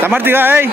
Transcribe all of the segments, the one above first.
La Martiga, ¿eh?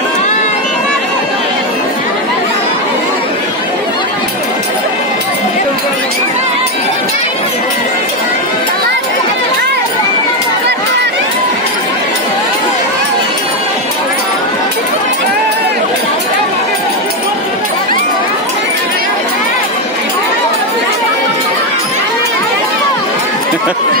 Ha ha ha.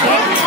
Okay.